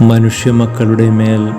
മനുഷ്യമക്കളുടെ മേൽ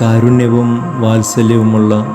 കാരുണ്യവും വാത്സല്യവുമുള്ള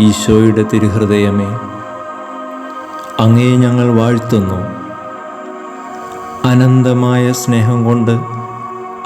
ഈശോയുടെ തിരുഹൃദയമേ അങ്ങേ ഞങ്ങൾ വാഴ്ത്തുന്നു. അനന്തമായ സ്നേഹം കൊണ്ട്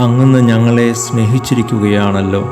അങ്ങന്ന് ഞങ്ങളെ സ്നേഹിച്ചിരിക്കുകയാണല്ലോ.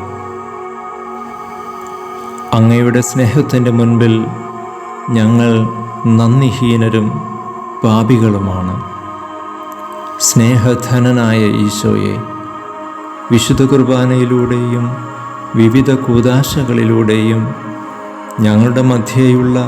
അങ്ങയുടെ സ്നേഹത്തിന്റെ മുൻപിൽ ഞങ്ങൾ നന്ദിഹീനരും പാപികളുമാണ്. സ്നേഹധനനായ ഈശോയെ വിശുദ്ധ കുർബാനയിലൂടെയും വിവിധ കൂതാശകളിലൂടെയും ഞങ്ങളുടെ മധ്യേയുള്ള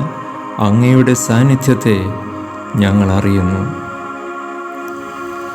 അങ്ങയുടെ സാന്നിധ്യത്തെ ഞങ്ങൾ അറിയുന്നു.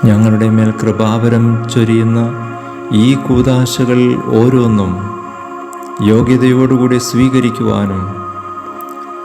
ഞങ്ങളുടെ മേൽ കൃപാവരം ചൊരിയുന്ന ഈ കൂതാശകൾ ഓരോന്നും യോഗ്യതയോടുകൂടി സ്വീകരിക്കുവാനും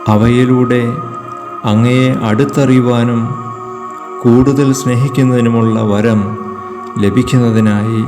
അവയിലൂടെ അങ്ങയെ അടുത്തറിയുവാനും കൂടുതൽ സ്നേഹിക്കുന്നതിനുമുള്ള വരം ലഭിക്കുന്നതിനായി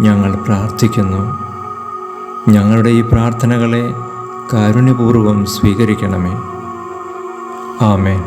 ഞങ്ങൾ പ്രാർത്ഥിക്കുന്നു. ഞങ്ങളുടെ ഈ പ്രാർത്ഥനകളെ കാരുണ്യപൂർവം സ്വീകരിക്കണമേ. ആമേൻ.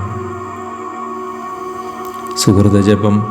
സുഹൃതജപം.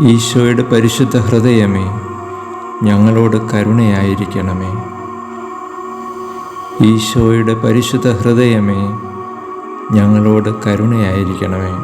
ഈശോയുടെ പരിശുദ്ധ ഹൃദയമേ ഞങ്ങളോട് കരുണയായിരിക്കണമേ. ഈശോയുടെ പരിശുദ്ധ ഹൃദയമേ ഞങ്ങളോട് കരുണയായിരിക്കണമേ.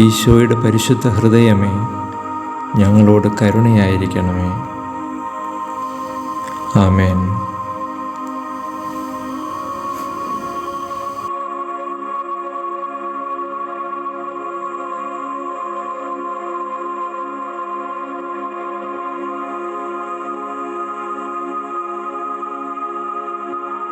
ഈശോയുടെ പരിശുദ്ധ ഹൃദയമേ ഞങ്ങളോട് കരുണയായിരിക്കണമേ. ആമേൻ.